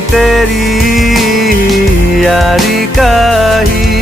तेरी यारी का ही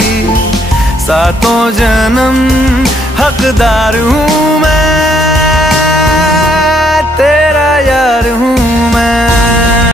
सातों जन्म हकदार हूँ।